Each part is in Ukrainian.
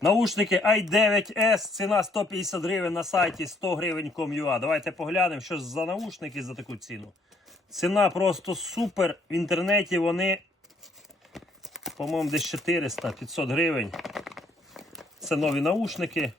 Наушники i9S, ціна 150 гривень на сайті 100 гривень com.ua. Давайте поглянемо, що за наушники за таку ціну. Ціна просто супер. В інтернеті вони, по-моєму, десь 400-500 гривень. Це нові наушники.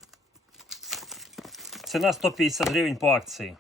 Ціна 150 гривень по акції.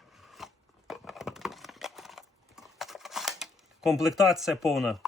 Комплектація повна.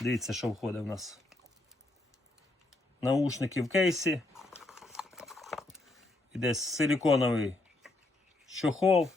Дивіться, що входить в нас. Наушники в кейсі. Іде силіконовий чохол.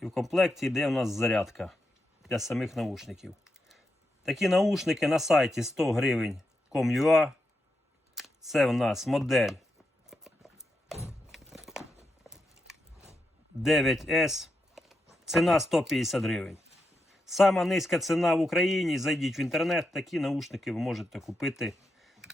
І в комплекті йде у нас зарядка для самих наушників. Такі наушники на сайті 100 гривень com.ua. Це у нас модель 9S. Ціна 150 гривень. Сама низька ціна в Україні. Зайдіть в інтернет, такі наушники ви можете купити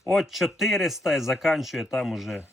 от 400 і заканчує там уже,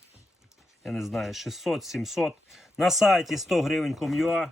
я не знаю, 600-700. На сайті 100 гривень com.ua.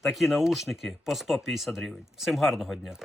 Такі наушники по 150 гривень. Всім гарного дня!